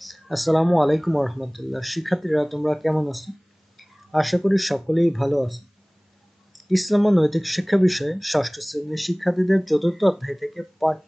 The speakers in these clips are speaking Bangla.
আসসালামু আলাইকুম রহমতুল্লাহ শিক্ষার্থীরা, তোমরা কেমন আছো? আশা করি সকলেই ভালো আছো। ইসলাম ও নৈতিক শিক্ষা বিষয়ে ষষ্ঠ শ্রেণির শিক্ষার্থীদের চতুর্থ অধ্যায় থেকে পাঠ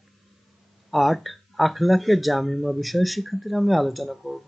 আট আখলাকে জামিমা বিষয়ে শিক্ষার্থীরা আমি আলোচনা করব।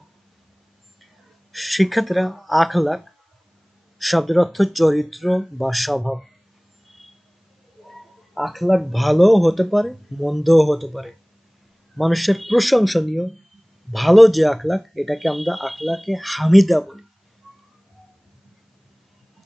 শিক্ষার্থীরা, আখলাক শব্দের অর্থ চরিত্র বা স্বভাব। আখলাক ভালোও হতে পারে, মন্দও হতে পারে। মানুষের প্রশংসনীয় ভালো যে আখলাক, এটাকে আমরা আখলাকে হামিদা বলি।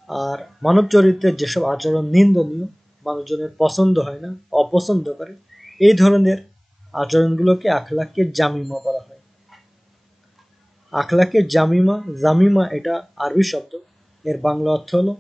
আর মানব চরিত্রের যেসব আচরণ নিন্দনীয়, মানুষজনের পছন্দ হয় না, অপছন্দ করে, এই ধরনের আচরণগুলোকে আখলাকে জামিমা বলা হয়। আখলাকে জামিমা জামিমা এটা আরবি শব্দ। এর বাংলা অর্থ হলো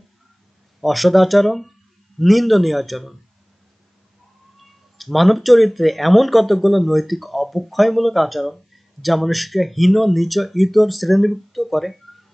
অসদাচরণ, নিন্দনীয় আচরণ। মানব চরিত্রে এমন কতগুলো নৈতিক অবক্ষয়মূলক আচরণ যা মানুষকে হীন নিচ ইতর শ্রেণীভুক্ত করে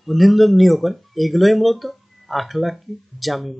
ও নিন্দনীয় করে। এগুলোই মূলত আখলাকি জামিন।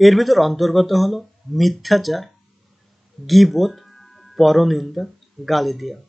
এর ভিতর অন্তর্গত হলো মিথ্যাচার গিবোধ পরনিন্দা গালি দেওয়া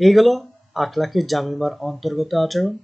এইগুলো আখলাকি জামিমার অন্তর্গত আচরণ।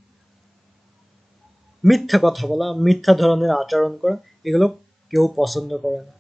মিথ্যা কথা বলা, মিথ্যা ধরনের আচরণ করা, এগুলো কেউ পছন্দ করে না।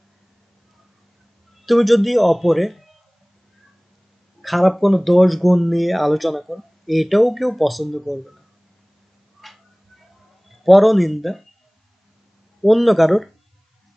তুমি যদি অপরের খারাপ কোনো দোষ, গুণ নিয়ে আলোচনা করো। এটাও কেউ পছন্দ করবে না। পরনিন্দা, অন্য কারোর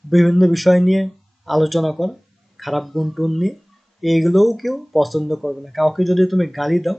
বিভিন্ন বিষয় নিয়ে আলোচনা করা, খারাপ গুণ, টুন নিয়ে। এইগুলোও কেউ পছন্দ করবে না। কাউকে যদি তুমি গালি দাও,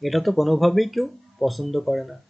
এটা তো কোনোভাবেই কেউ পছন্দ করে না।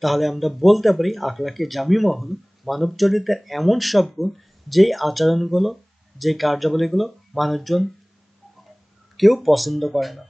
তাহলে আমরা বলতে পারি, আখলাকে জামিমা হলো মানব চরিত্রের এমন সব গুণ, যেই আচরণগুলো যে কার্যাবলীগুলো মানুষজন কেউ পছন্দ করে না।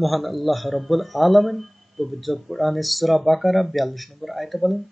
মহান আল্লাহ রব্বুল আলমেন পবিত্র কোরআনের সুরা বাকারা বিয়াল্লিশ নম্বর আয়তে বলেন,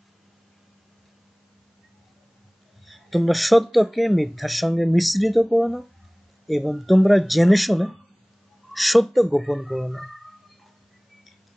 তোমরা সত্যকে মিথ্যার সঙ্গে মিশ্রিত করো না এবং তোমরা জেনে শুনে সত্য গোপন করো না।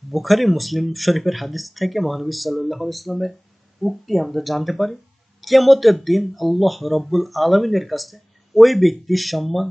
বুখারি, মুসলিম শরীফের হাদিস থেকে মহানবী সাল্লাহ ইসলামের উক্তি আমরা জানতে পারি কেমতের দিন আল্লাহ রব্বুল আলমিনের কাছে ওই ব্যক্তির সম্মান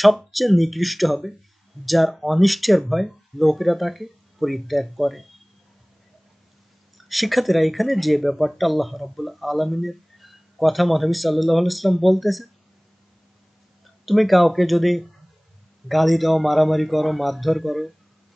সবচেয়ে নিকৃষ্ট হবে, যার অনিষ্টের ভয় লোকেরা তাকে পরিত্যাগ করে। শিক্ষার্থীরা, এখানে যে ব্যাপারটা আল্লাহ রব্বুল আলমিনের কথা মহানবী সাল্লাহ ইসলাম বলতেছে তুমি কাউকে যদি গালি দাও, মারামারি করো, মারধর করো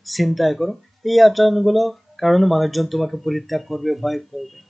চিন্তায় করো, এই আচরণগুলো কারণে মানুষজন তোমাকে পরিত্যাগ করবে, ভয় করবে।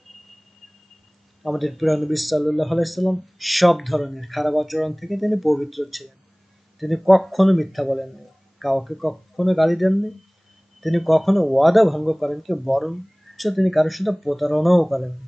আমাদের পুরানবী সাল্লাহ আলাইসাল্লাম সব ধরনের খারাপ আচরণ থেকে তিনি পবিত্র ছিলেন। তিনি কখনো মিথ্যা বলেননি কাউকে কখনো গালি দেননি তিনি কখনো ওয়াদা ভঙ্গ করেন কি বরঞ্চ তিনি কারোর সাথে প্রতারণাও করেননি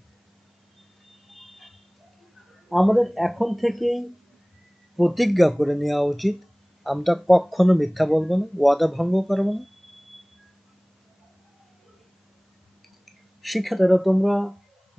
আমাদের এখন থেকেই প্রতিজ্ঞা করে নেওয়া উচিত, আমরা কখনো মিথ্যা বলব না, ওয়াদা ভঙ্গ করব না। শিক্ষার্থীরা, তোমরা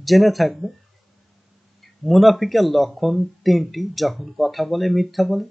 জেনে থাকবে মুনাফিকের লক্ষণ তিনটি, যখন কথা বলে, মিথ্যা বলে,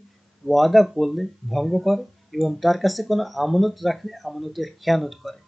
ওয়াদা করলে, ভঙ্গ করে এবং তার কাছে কোনো আমানত রাখলে আমানতের খেয়ানত করে।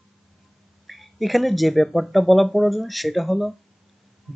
এখানে যে ব্যাপারটা বলা প্রয়োজন সেটা হলো,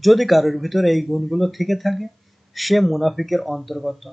যদি কারোর ভিতরে এই গুণগুলো থেকে থাকে, সে মুনাফিকের অন্তর্গত।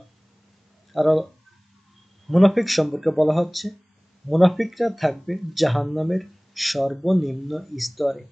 আর মুনাফিক সম্পর্কে বলা হচ্ছে, মুনাফিকরা থাকবে জাহান নামের সর্বনিম্ন স্তরে।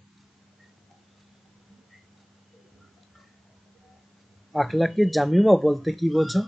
আখলাকে জামিমা বলতে কি বোঝো?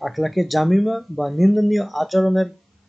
আখলাকে জামিমা বা নিন্দনীয় আচরণের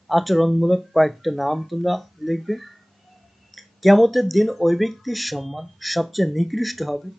আচরণমূলক কয়েকটা নাম তোমরা লিখবে। কেমতের দিন ওই ব্যক্তির সম্মান সবচেয়ে নিকৃষ্ট হবে,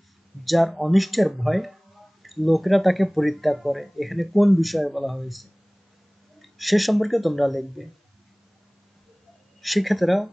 যার অনিষ্টের ভয়ে লোকেরা তাকে পরিত্যাগ করে। এখানে কোন বিষয়ে বলা হয়েছে? সে সম্পর্কে তোমরা লিখবে। শিক্ষার্থীরা,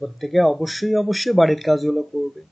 প্রত্যেকে অবশ্যই অবশ্যই বাড়ির কাজগুলো করবে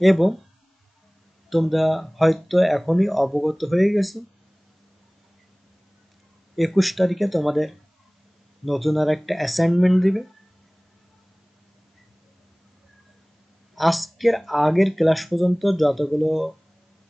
এবং তোমরা হয়তো এখনই অবগত হয়ে গেছো। একুশ তারিখে তোমাদের নতুন আর একটা অ্যাসাইনমেন্ট দিবে। আজকের আগের ক্লাস পর্যন্ত যতগুলো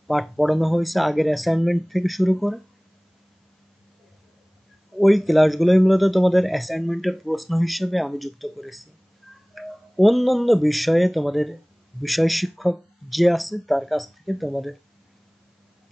পাঠ পড়ানো হয়েছে, আগের অ্যাসাইনমেন্ট থেকে শুরু করে, ওই ক্লাসগুলোই মূলত তোমাদের অ্যাসাইনমেন্টের প্রশ্ন হিসেবে আমি যুক্ত করেছি। অন্যান্য বিষয়ে তোমাদের বিষয় শিক্ষক যে আছে, তার কাছ থেকে তোমাদের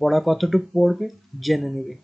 পড়া কতটুকু পড়বে জেনে নেবে।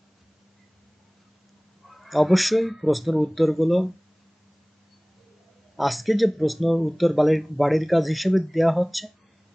অবশ্যই প্রশ্নের উত্তরগুলো আজকে যে প্রশ্ন উত্তর বাড়ির বাড়ির কাজ হিসেবে দেওয়া হচ্ছে,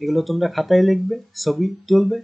এগুলো তোমরা খাতায় লিখবে, ছবি তুলবে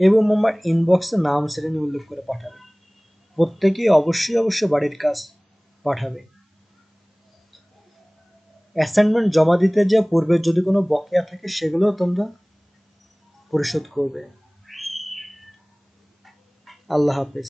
এবং আমার ইনবক্সে নাম শ্রেণি উল্লেখ করে পাঠাবে। প্রত্যেকেই অবশ্যই অবশ্যই বাড়ির কাজ পাঠাবে। অ্যাসাইনমেন্ট জমা দিতে যে পূর্বে যদি কোনো বকেয়া থাকে, সেগুলো তোমরা পরিশোধ করবে। আল্লাহ হাফেজ।